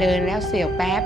เดินแล้วเสียวแป๊บ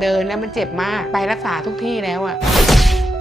เดินแล้วมันเจ็บมาก ไปรักษาทุกที่แล้วอะ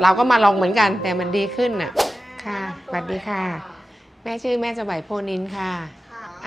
เราก็มาลองเหมือนกันแต่มันดีขึ้นอะค่ะสวัสดีค่ะ แม่ชื่อแม่สบายโพนินค่ะ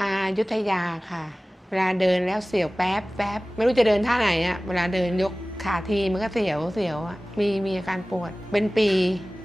อายุทยาค่ะ เวลาเดินแล้วเสียวแป๊บแป๊บไม่รู้จะเดินท่าไหนอะเวลาเดินยกขาทีมันก็เสียวเสียวอะมีมีอาการปวด เป็นปี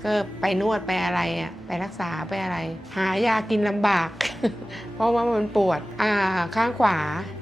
ก็ไปนวดไปอะไรอะไปรักษาไปอะไร หายากินลำบาก เพราะว่ามันปวด อ่าข้างขวา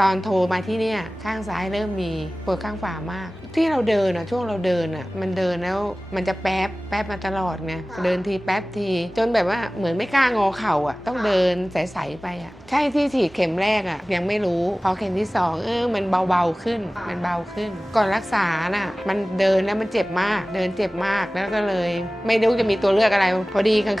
ตอนโทรมาที่เนี่ยข้างซ้ายเริ่มมีปวดข้างขวามาก ที่เราเดินอะช่วงเราเดินอะมันเดินแล้วมันจะแป๊บแป๊บมาตลอดไงเดินทีแป๊บที จนแบบว่าเหมือนไม่กล้างอเข่าอะต้องเดินใสๆไปอะใช่ที่ฉีดเข็มแรกอะยังไม่รู้พอเข็มที่สองเออมันเบาๆขึ้นมันเบาขึ้น ก่อนรักษาน่ะมันเดินแล้วมันเจ็บมาก เดินเจ็บมากแล้วก็เลย ไม่รู้จะมีตัวเลือกอะไร พอดีกลาง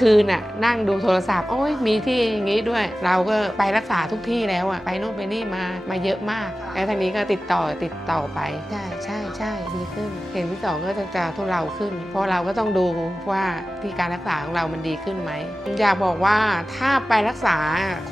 คืนน่ะนั่งดูโทรศัพท์โอ้ยมีที่อย่างงี้ด้วย เราก็ไปรักษาทุกที่แล้วอะไปโน่นไปนี่มามาเยอะมาก แล้วทีนี้ก็ติดต่อติดต่อไป ใช่ใช่ใช่ดีขึ้นเข็มที่สองก็จะจะทุเลาขึ้น เพราะเราก็ต้องดูว่าที่การรักษาของเรามันดีขึ้นไหม อยากบอกว่าถ้าไปรักษา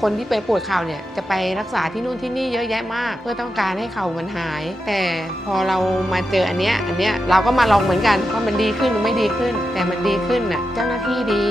คนที่เป็นปวดเข่าเนี่ยจะไปรักษาที่นู่นที่นี่เยอะแยะมาก เพื่อต้องการให้เข่ามันหาย แต่พอเรามาเจออันเนี้ยอันเนี้ยเราก็มาลองเหมือนกันว่ามันดีขึ้นหรือไม่ดีขึ้น แต่มันดีขึ้นน่ะเจ้าหน้าที่ดี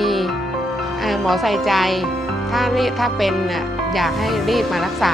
เอ่อหมอใส่ใจถ้ารีถ้าเป็นน่ะอยากให้รีบมารักษา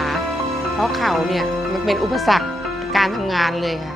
เพราะเข่าเนี่ยมันเป็นอุปสรรคการทำงานเลยค่ะ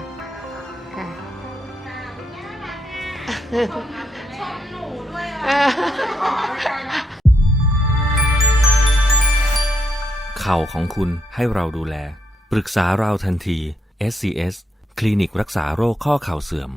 ค่ะชมหนูด้วยเออะอเข่าของคุณให้เราดูแล ปรึกษาเราทันที SCS คลินิกรักษาโรคข้อเข่าเสื่อม